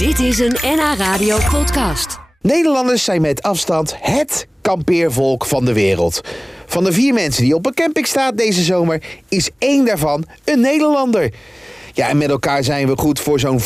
Dit is een NH Radio podcast. Nederlanders zijn met afstand het kampeervolk van de wereld. Van de vier mensen die op een camping staan deze zomer, is één daarvan een Nederlander. Ja, en met elkaar zijn we goed voor zo'n 5,2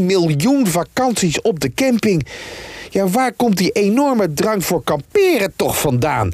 miljoen vakanties op de camping. Ja, waar komt die enorme drang voor kamperen toch vandaan?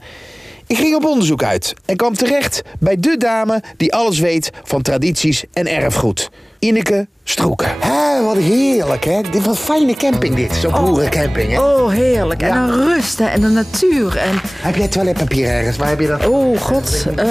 Ik ging op onderzoek uit en kwam terecht bij de dame die alles weet van tradities en erfgoed. Ineke Stroeken. Hé, wat heerlijk hè. Dit wat fijne camping dit, zo'n boerencamping hè. Oh, heerlijk. En Ja. dan rust hè, en de natuur. En, Heb jij toiletpapier ergens? Waar heb je dat? oh god, eh,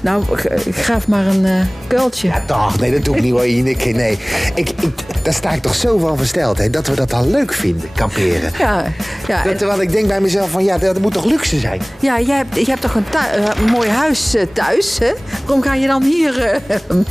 nou, graaf maar een eh kuiltje. Ja, toch, nee, dat doe ik niet hoor, Ineke. Nee, ik, ik, daar sta ik toch zo van versteld, hè, dat we dat dan leuk vinden, kamperen. Ja, ja, Dat, en- terwijl ik denk bij mezelf van, ja, dat moet toch luxe zijn? ja jij, hebt, jij hebt toch een, eh, een mooi huis thuis, hè? Waarom ga je dan hier... eh,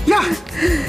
Ja.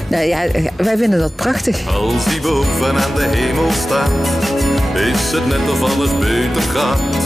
nou ja, wij vinden dat prachtig. Als die boven aan de hemel staat, is het net of alles beter gaat.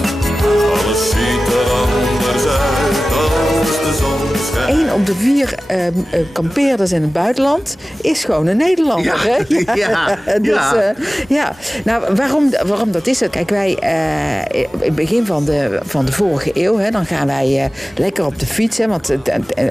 De vier eh, eh, kampeerders in het buitenland is gewoon een Nederlander. Ja, hè? ja, dus, ja. eh, ja. Nou, waarom, waarom dat is het? Kijk, wij eh, in het begin van de, van de vorige eeuw, hè, dan gaan wij lekker op de fiets. Hè, want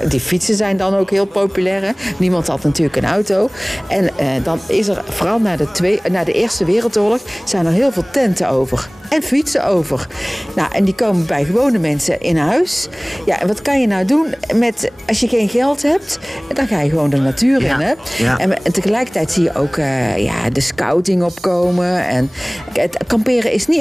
die fietsen zijn dan ook heel populair. Hè. Niemand had natuurlijk een auto. En dan is er vooral na de, twee, na de Eerste Wereldoorlog zijn er heel veel tenten over. En fietsen over. Nou, en die komen bij gewone mensen in huis. Ja, en wat kan je nou doen met als je geen geld hebt? Dan ga je gewoon de natuur Ja, in. Hè? ja. En, en tegelijkertijd zie je ook eh, ja, de scouting opkomen. En het kamperen is niet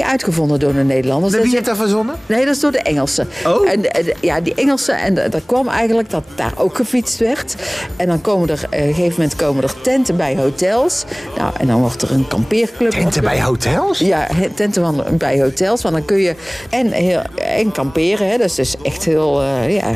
uitgevonden door de Nederlanders. Wie heeft dat verzonnen? Nee, dat is door de Engelsen. Oh. En, eh, ja, die Engelsen, en eh, dat kwam eigenlijk dat daar ook gefietst werd. En dan komen er, op een gegeven moment komen er tenten bij hotels. Nou, en dan wordt er een kampeerclub. Tenten bij hotels? Ja, he- tenten van, bij hotels. Want dan kun je en, heel, en kamperen. Hè. Dat is dus echt heel, eh, ja,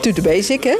to the basic. Hè.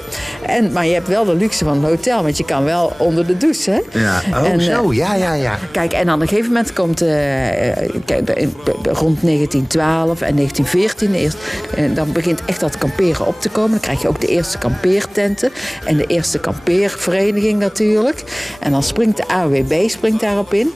En, maar je hebt wel de luxe van een hotel. Want je kan wel onder de douche. Hè. Ja. Oh, En, eh, zo, ja, ja, ja. Kijk, en aan een gegeven moment komt in- rond 1912 en 1914 eerst, eh, dan begint echt dat kamperen op te komen. Dan krijg je ook de eerste kampeertenten en de eerste kampeervereniging natuurlijk. En dan springt de AWB springt daarop in.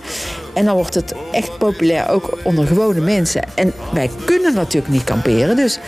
En dan wordt het echt populair ook onder gewone mensen. En wij kunnen natuurlijk niet kamperen, dus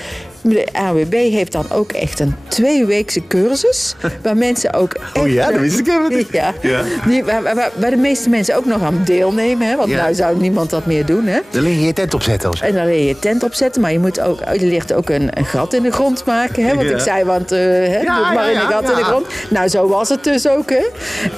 de AWB heeft dan ook echt een tweeweekse cursus. Waar mensen ook. Oh ja, dat wist ik helemaal niet. Ja, Ja. Die, waar, waar, waar de meeste mensen ook nog aan deelnemen. Hè? Want Ja. nou zou niemand dat meer doen. Hè? Dan lig je je tent opzetten of zo. En dan leer je je tent opzetten. Maar je, moet ook, je leert ook een, een gat in de grond maken. Hè? Want Ja. ik zei, want eh hè, doe maar ja, in een gat in de grond. Nou, zo was het dus ook. Hè?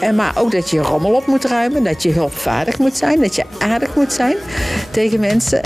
En, maar ook dat je rommel op moet ruimen. Dat je hulpvaardig moet zijn. Dat je aardig moet zijn tegen mensen.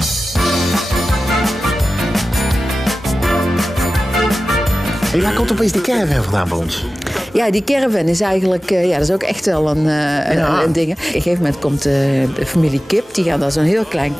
Hey, waar komt opeens die caravan vandaan bij ons? Ja, die caravan is eigenlijk, eh, ja, dat is ook echt wel een, eh, Ja. een ding. Op een gegeven moment komt eh, de familie Kip, die gaan daar zo'n heel klein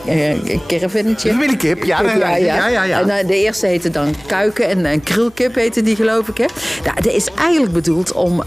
caravannetje. Ja, Kip, ja, ja, ja, ja. En de eerste heette dan Kuiken en een krilkip heette die geloof ik. Hè? Nou, dat is eigenlijk bedoeld om,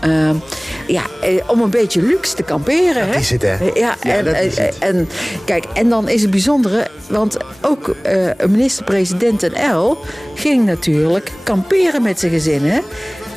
ja, om een beetje luxe te kamperen. hè? is het, hè? Ja, en, en kijk, en dan is het bijzondere, want ook minister-president en El ging natuurlijk kamperen met zijn gezin.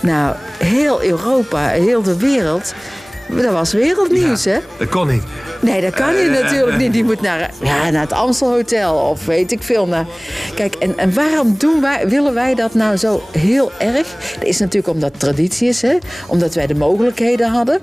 Nou, heel Europa, heel de wereld, dat was wereldnieuws, hè? Dat kon niet. Nee, dat kan je natuurlijk niet. Die moet naar, ja, naar het Amstelhotel of weet ik veel. Naar. Kijk, en, en waarom doen wij, willen wij dat nou zo heel erg? Dat is natuurlijk omdat het traditie is, hè? omdat wij de mogelijkheden hadden.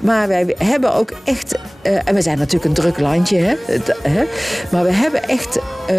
Maar wij hebben ook echt, eh, en we zijn natuurlijk een druk landje, hè? Het, hè? maar we hebben echt, eh,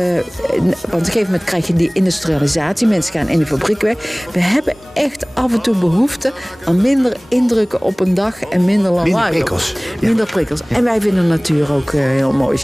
want op een gegeven moment krijg je die industrialisatie, mensen gaan in de fabriek weg. We hebben echt af en toe behoefte aan minder indrukken op een dag en minder lawaai. prikkels. Ja. Minder prikkels. En wij vinden natuur ook eh, heel mooi.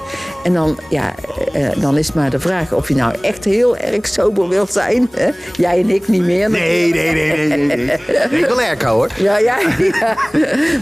En dan, ja, eh, dan is maar de vraag of je nou echt heel erg sober wilt zijn. Hè? Jij en ik niet meer. Nee, nee, nee, nee, nee. nee. Ik wil airco hoor. Ja, ja, ja.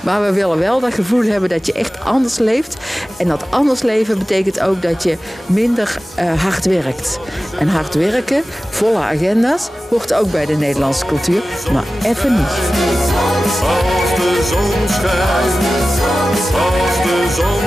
Maar we willen wel dat gevoel hebben dat je echt anders leeft. En dat anders leven betekent ook dat je minder eh, hard werkt. En hard werken, volle agenda's, hoort ook bij de Nederlandse cultuur. Maar even niet. Als de zon schijnt, als de zon schijnt.